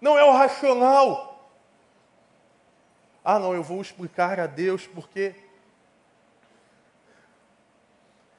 Não é o racional. Ah, não, eu vou explicar a Deus porque.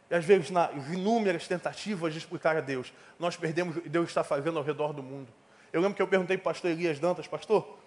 E às vezes, nas inúmeras tentativas de explicar a Deus, nós perdemos o que Deus está fazendo ao redor do mundo. Eu lembro que eu perguntei para o pastor Elias Dantas, pastor,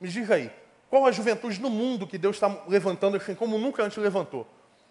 me diga aí, qual a juventude no mundo que Deus está levantando assim, como nunca antes levantou?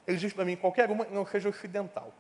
Ele disse para mim, qualquer uma que não seja ocidental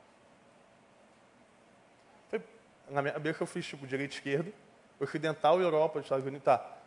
na minha cabeça eu fiz tipo direita e esquerda, ocidental, Europa, Estados Unidos, tá.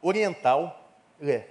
Oriental, é.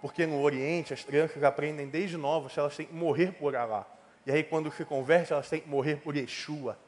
Porque no Oriente as crianças aprendem desde novas elas têm que morrer por Allah. E aí quando se converte, elas têm que morrer por Yeshua.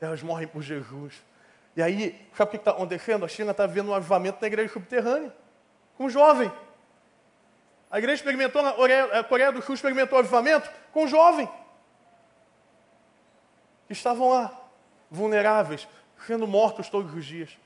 Elas morrem por Jesus. E aí, sabe o que está acontecendo? A China está vendo um avivamento na igreja subterrânea. Com jovem. A igreja experimentou, a Coreia do Sul experimentou avivamento com jovem. Que estavam lá vulneráveis, sendo mortos todos os dias.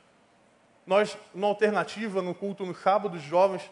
Nós, na alternativa, no culto no sábado dos jovens,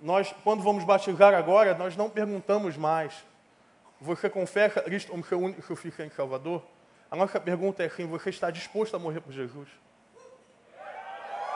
nós, quando vamos batizar agora, nós não perguntamos mais. Você confessa Cristo como seu único suficiente Salvador? A nossa pergunta é assim: você está disposto a morrer por Jesus?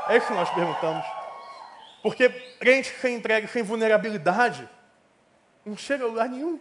É isso que nós perguntamos. Porque crente sem entrega, sem vulnerabilidade, não chega a lugar nenhum.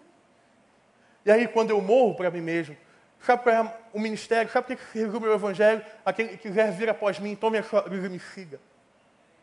E aí, quando eu morro para mim mesmo, Sabe qual é o ministério? Sabe o que resume o evangelho? Aquele que quiser vir após mim, tome a sua cruz e me siga.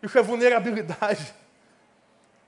Isso é vulnerabilidade.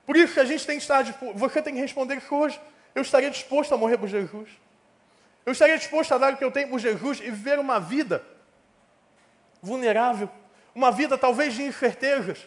Por isso que a gente tem que estar disposto, você tem que responder que hoje eu estaria disposto a morrer por Jesus. Eu estaria disposto a dar o que eu tenho por Jesus e viver uma vida vulnerável, uma vida talvez de incertezas.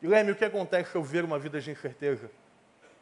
E o que acontece se eu viver uma vida de incerteza?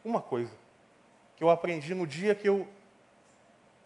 Uma coisa que eu aprendi no dia que eu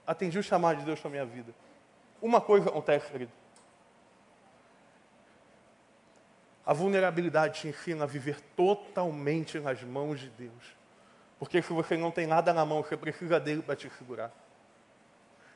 atendi o chamado de Deus para a minha vida. Uma coisa acontece, querido. A vulnerabilidade te ensina a viver totalmente nas mãos de Deus. Porque se você não tem nada na mão, você precisa dele para te segurar.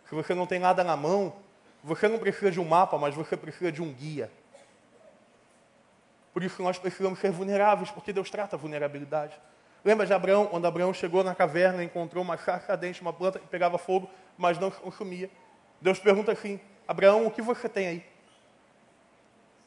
Se você não tem nada na mão, você não precisa de um mapa, mas você precisa de um guia. Por isso nós precisamos ser vulneráveis, porque Deus trata a vulnerabilidade. Lembra de Abraão, quando Abraão chegou na caverna, encontrou uma charca dente, uma planta que pegava fogo, mas não consumia. Deus pergunta assim: Abraão, o que você tem aí?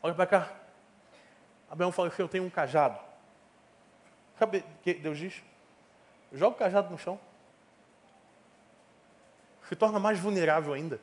Olha para cá. Abraão fala assim: Eu tenho um cajado. Sabe o que Deus diz? Joga o cajado no chão. Se torna mais vulnerável ainda.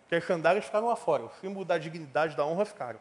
Porque as sandálias ficaram lá fora. O símbolo da dignidade, da honra ficaram.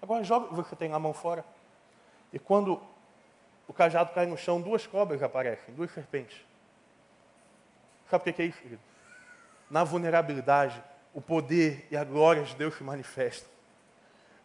Agora joga o você tem na mão fora. E quando o cajado cai no chão, duas cobras aparecem, duas serpentes. Sabe o que é isso, querido? Na vulnerabilidade, o poder e a glória de Deus se manifestam.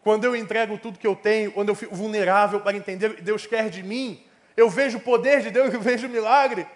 Quando eu entrego tudo que eu tenho, quando eu fico vulnerável para entender o que Deus quer de mim, eu vejo o poder de Deus, eu vejo o milagre.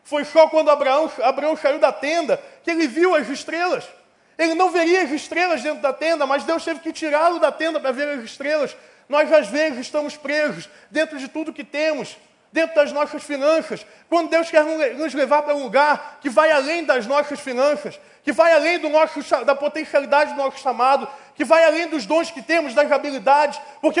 Foi só quando Abraão, Abraão saiu da tenda que ele viu as estrelas. Ele não veria as estrelas dentro da tenda, mas Deus teve que tirá-lo da tenda para ver as estrelas. Nós, às vezes, estamos presos dentro de tudo que temos, dentro das nossas finanças. Quando Deus quer nos levar para um lugar que vai além das nossas finanças, que vai além do nosso, da potencialidade do nosso chamado, que vai além dos dons que temos, das habilidades, porque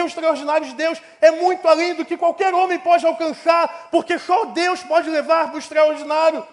o extraordinário de Deus é muito além do que qualquer homem pode alcançar, porque só Deus pode levar para o extraordinário.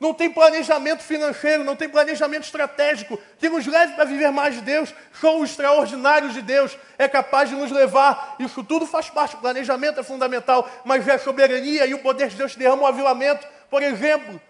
Não tem planejamento financeiro, não tem planejamento estratégico que nos leve para viver mais de Deus. Só o extraordinário de Deus é capaz de nos levar. Isso tudo faz parte, o planejamento é fundamental, mas é a soberania e o poder de Deus derrama o avilamento, por exemplo.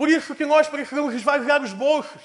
Por isso que nós precisamos esvaziar os bolsos.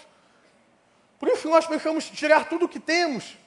Por isso que nós precisamos tirar tudo o que temos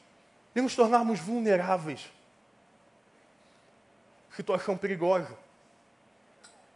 e nos tornarmos vulneráveis situação perigosa.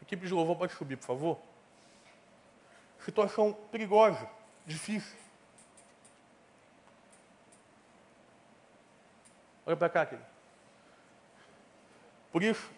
Equipe de louvor pode subir, por favor. Situação perigosa, difícil. Olha para cá, querido. Por isso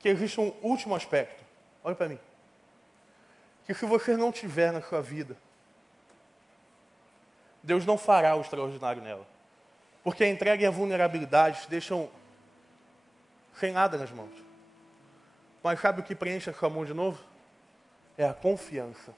que existe um último aspecto. Olha para mim. Que se você não tiver na sua vida, Deus não fará o extraordinário nela. Porque a entrega e a vulnerabilidade deixam sem nada nas mãos. Mas sabe o que preenche a sua mão de novo? É a confiança.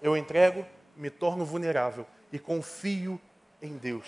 Eu entrego, me torno vulnerável e confio em Deus.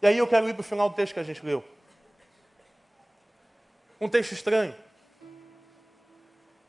E aí eu quero ir para o final do texto que a gente leu. Um texto estranho.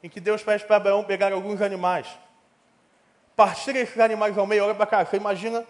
Em que Deus pede para Abraão pegar alguns animais. Partir esses animais ao meio. Olha para cá, você imagina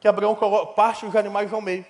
que Abraão parte os animais ao meio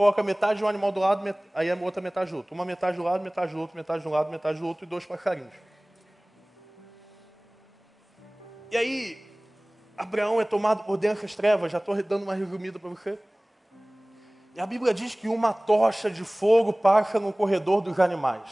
coloca metade de um animal do lado, met... aí a outra metade do outro. Uma metade do lado, metade do outro, metade do lado, metade do outro e dois passarinhos. E aí, Abraão é tomado por densas trevas, já estou dando uma resumida para você. E a Bíblia diz que uma tocha de fogo passa no corredor dos animais.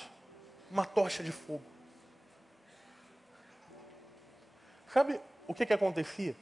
Uma tocha de fogo. Sabe o que, que acontecia?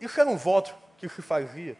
Isso era um voto que se fazia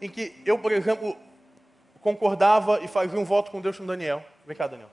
em que eu, por exemplo, concordava e fazia um voto com Deus com Daniel. Vem cá, Daniel.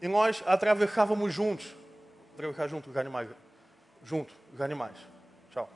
E nós atravessávamos juntos. Atravessar juntos os animais. Junto, os animais. Tchau.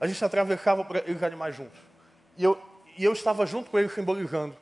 A gente atravessava os animais juntos. E eu, e eu estava junto com ele simbolizando.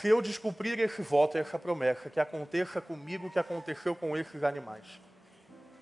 Se eu descobrir esse voto, essa promessa, que aconteça comigo o que aconteceu com esses animais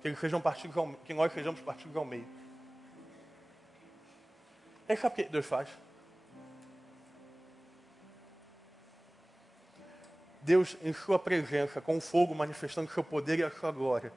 que, eles sejam partidos ao, que nós sejamos partidos ao meio. E sabe o que Deus faz? Deus, em sua presença, com o fogo manifestando seu poder e a sua glória,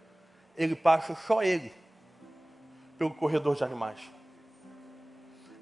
ele passa só ele pelo corredor de animais.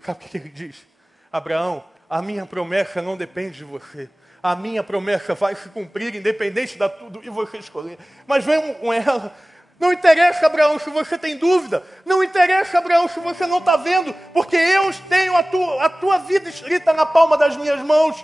Sabe o que ele diz? Abraão, a minha promessa não depende de você. A minha promessa vai se cumprir, independente da tudo e você escolher. Mas vem com ela. Não interessa, Abraão, se você tem dúvida. Não interessa, Abraão, se você não está vendo. Porque eu tenho a tua, a tua vida escrita na palma das minhas mãos.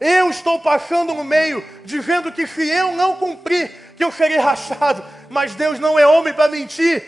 Eu estou passando no meio, dizendo que se eu não cumprir, que eu serei rachado. Mas Deus não é homem para mentir.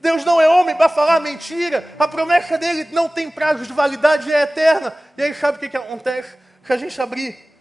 Deus não é homem para falar mentira. A promessa dele não tem prazo de validade, é eterna. E aí sabe o que, que acontece? Se a gente abrir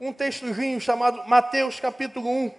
um textozinho chamado Mateus capítulo 1,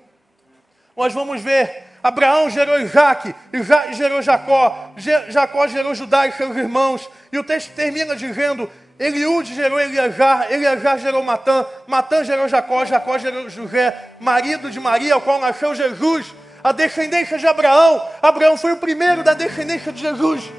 nós vamos ver Abraão gerou Isaac, Isaac gerou Jacó, Jacó gerou Judá e seus irmãos. E o texto termina dizendo: Eliúde gerou Eleazar, Eleazar gerou Matã, Matã gerou Jacó, Jacó gerou José, marido de Maria, ao qual nasceu Jesus, a descendência de Abraão. Abraão foi o primeiro da descendência de Jesus.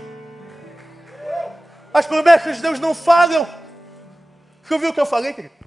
As promessas de Deus não falham. Você ouviu o que eu falei, querido?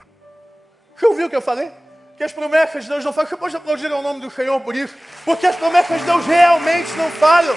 Você ouviu o que eu falei? Que as promessas de Deus não falham. Você pode aplaudir ao nome do Senhor por isso. Porque as promessas de Deus realmente não falham.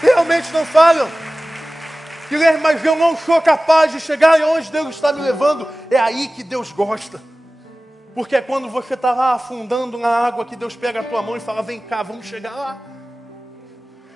Realmente não falham. Guilherme, mas eu não sou capaz de chegar onde Deus está me levando. É aí que Deus gosta. Porque é quando você está lá afundando na água que Deus pega a tua mão e fala: vem cá, vamos chegar lá.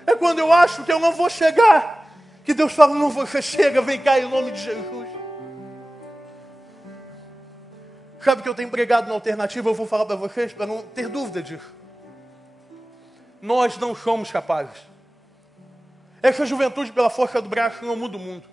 É quando eu acho que eu não vou chegar, que Deus fala: não, você chega, vem cá em nome de Jesus. Sabe que eu tenho pregado na alternativa, eu vou falar para vocês para não ter dúvida disso. Nós não somos capazes. Essa juventude pela força do braço não muda o mundo.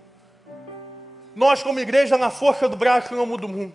Nós, como igreja, na força do braço não muda o mundo.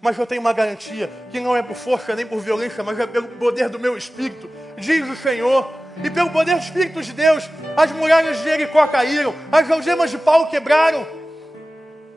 Mas eu tenho uma garantia, que não é por força nem por violência, mas é pelo poder do meu Espírito, diz o Senhor. E pelo poder do Espírito de Deus, as muralhas de Jericó caíram, as algemas de Paulo quebraram.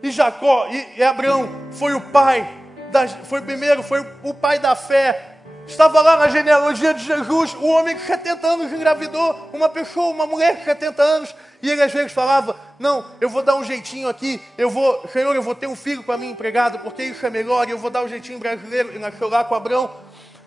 E Jacó, e, Abraão foi o pai, das, foi primeiro, foi o pai da fé, Estava lá na genealogia de Jesus, o homem que 70 anos engravidou, uma pessoa, uma mulher de 70 anos, e ele às vezes falava: Não, eu vou dar um jeitinho aqui, eu vou, Senhor, eu vou ter um filho para mim empregado, porque isso é melhor, e eu vou dar um jeitinho brasileiro, e nasceu lá com Abraão.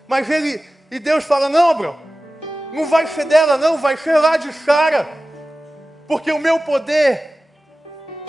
Mas ele, e Deus fala: Não, Abraão, não vai ser dela, não, vai ser lá de Sara, porque o meu poder,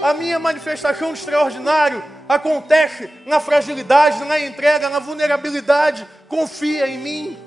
a minha manifestação de extraordinário, acontece na fragilidade, na entrega, na vulnerabilidade. Confia em mim.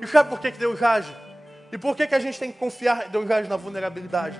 E sabe por que Deus age? E por que, que a gente tem que confiar em Deus age na vulnerabilidade?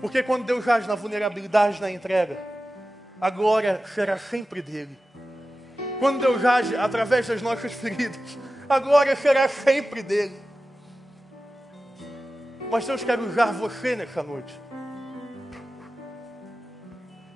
Porque quando Deus age na vulnerabilidade, na entrega, a glória será sempre dele. Quando Deus age através das nossas feridas, a glória será sempre dele. Mas Deus quer usar você nessa noite.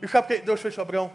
E sabe o que Deus fez com Abraão?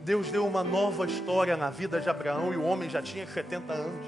Deus deu uma nova história na vida de Abraão e o homem já tinha 70 anos.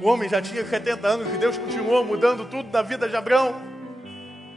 O homem já tinha 70 anos e Deus continuou mudando tudo na vida de Abraão.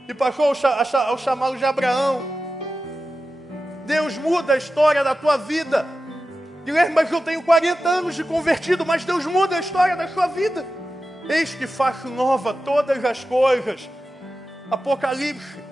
E passou ao chamá-lo de Abraão. Deus muda a história da tua vida. Guilherme, mas eu tenho 40 anos de convertido, mas Deus muda a história da sua vida. Eis que faço nova todas as coisas. Apocalipse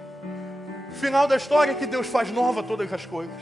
Final da história é que Deus faz nova todas as coisas.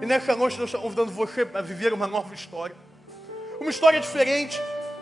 E nessa noite Deus está convidando você a viver uma nova história. Uma história diferente,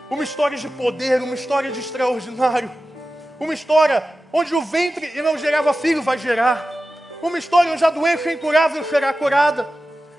uma história de poder, uma história de extraordinário. Uma história onde o ventre e não gerava filho vai gerar. Uma história onde a doença incurável será curada.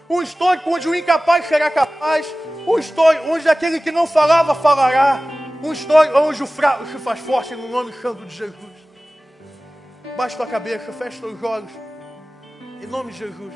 Uma história onde o incapaz será capaz. Uma história onde aquele que não falava falará. Uma história onde o fraco se faz forte no nome santo de Jesus. Baixa tua cabeça, fecha teus olhos. Em nome de Jesus.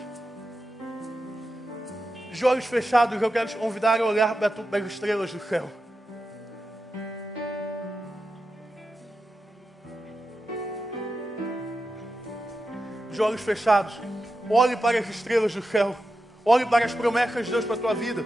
De olhos fechados, eu quero te convidar a olhar para as estrelas do céu. De olhos fechados, olhe para as estrelas do céu. Olhe para as promessas de Deus para a tua vida.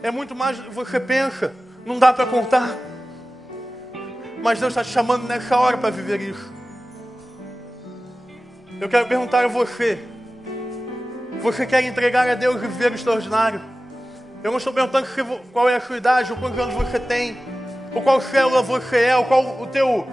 É muito mais do que você pensa. Não dá para contar. Mas Deus está te chamando nessa hora para viver isso. Eu quero perguntar a você: você quer entregar a Deus e viver o extraordinário? Eu não estou perguntando qual é a sua idade, ou quantos anos você tem, ou qual célula você é, ou qual o teu,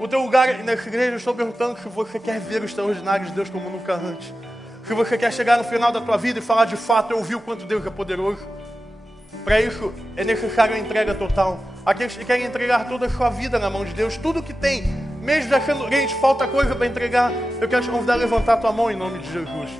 o teu lugar nessa igreja. Eu estou perguntando se você quer ver o extraordinário de Deus como nunca antes. Se você quer chegar no final da tua vida e falar de fato, eu vi o quanto Deus é poderoso. Para isso é necessário a entrega total. Aqueles que querem entregar toda a sua vida na mão de Deus, tudo que tem, Mesmo achando, gente, falta coisa para entregar, eu quero te convidar a levantar a tua mão em nome de Jesus.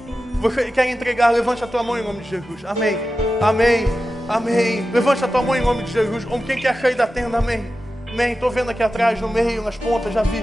Você quer entregar, levante a tua mão em nome de Jesus. Amém. Amém. Amém. Levante a tua mão em nome de Jesus. Como quem quer sair da tenda, amém. Amém. Estou vendo aqui atrás, no meio, nas pontas, já vi.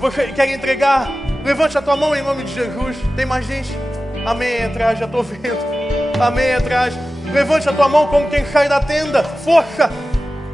Você quer entregar? Levante a tua mão em nome de Jesus. Tem mais gente? Amém. Atrás, já estou vendo. Amém. Atrás. Levante a tua mão como quem sai da tenda. Força.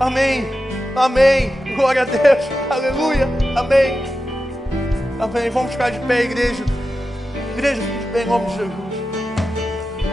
Amém. Amém. Glória a Deus. Aleluia. Amém. Amém. Vamos ficar de pé, igreja. Igreja, fique de pé em nome de Jesus.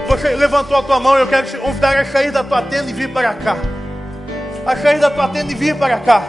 Você levantou a tua mão, eu quero te convidar a sair da tua tenda e vir para cá. A sair da tua tenda e vir para cá.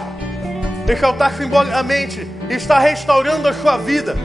Esse altar simbolicamente está restaurando a sua vida.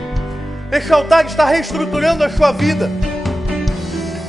Esse altar está reestruturando a sua vida.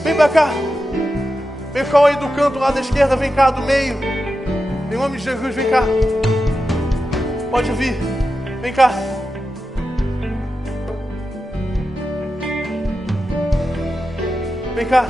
Vem para cá. Pessoal aí do canto lá da esquerda, vem cá do meio. Em nome de Jesus, vem cá. Pode vir. Vem cá. Vem cá.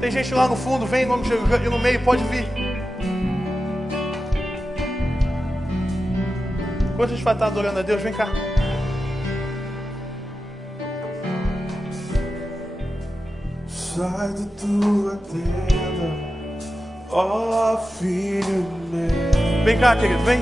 Tem gente lá no fundo, vem em nome de Jesus. E no meio, pode vir. Enquanto a gente vai estar adorando a Deus, vem cá. Sai da tua tenda, ó filho meu, Vem cá, querido, vem.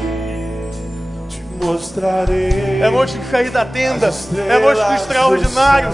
te mostrarei. É noite de sair da tenda. É noite do extraordinário.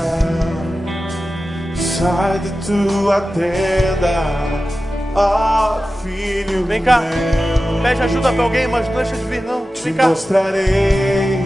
Sai da tua tenda, ó filho Vem cá. meu. Pede ajuda para alguém, mas não deixa de vir, não. Vem cá. mostrarei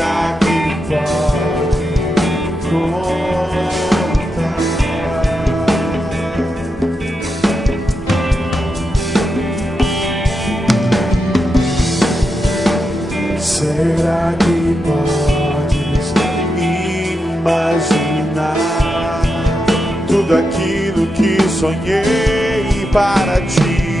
sonhei para ti,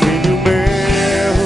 filho meu?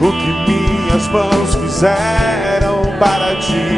O que minhas mãos fizeram para ti,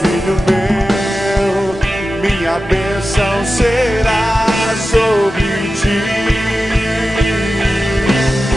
filho meu? Minha bênção será sobre ti.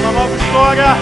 Uma nova história.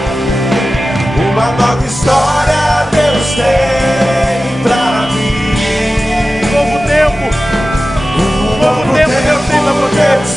Uma nova história Deus tem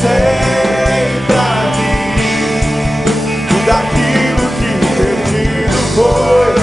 tem pra mim. Tudo aquilo que perdido foi,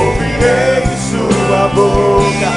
ouvirei sua boca.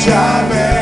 Te abençoo.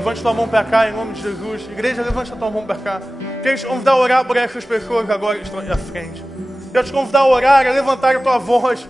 Levante, tua mão para cá em nome de Jesus. Igreja, levante a tua mão para cá. Quero te convidar a orar por essas pessoas agora que estão aí à frente. Quero te convidar a orar, a levantar a tua voz.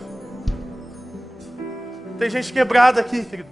Tem gente quebrada aqui, querido.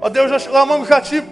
Ó Deus, nós clamamos a Ti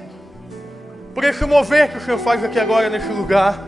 por esse mover que o Senhor faz aqui agora nesse lugar.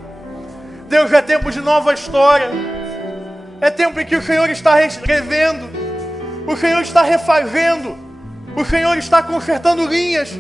Deus, é tempo de nova história. É tempo em que o Senhor está reescrevendo. O Senhor está refazendo. O Senhor está consertando linhas.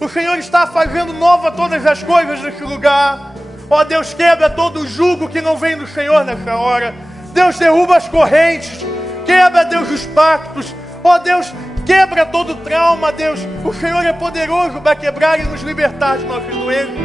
O Senhor está fazendo nova todas as coisas nesse lugar. Ó Deus, quebra todo o jugo que não vem do Senhor nessa hora. Deus, derruba as correntes. Quebra, Deus, os pactos. Ó Deus, quebra todo trauma, Deus. O Senhor é poderoso para quebrar e nos libertar de nossos doenças.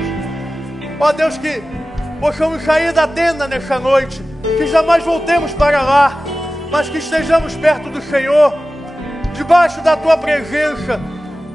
Ó Deus, que possamos sair da tenda nessa noite. Que jamais voltemos para lá. Mas que estejamos perto do Senhor. Debaixo da tua presença.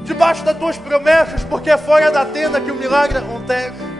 Debaixo das tuas promessas. Porque é fora da tenda que o milagre acontece.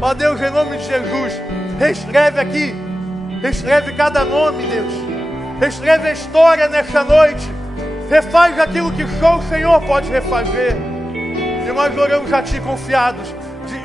Ó Deus, em nome de Jesus, reescreve aqui, reescreve cada nome, Deus, reescreve a história nessa noite, refaz aquilo que só o Senhor pode refazer. E nós oramos a Ti confiados,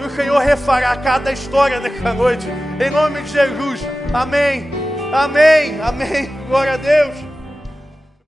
o Senhor refará cada história nessa noite, em nome de Jesus. Amém, amém, amém. Glória a Deus.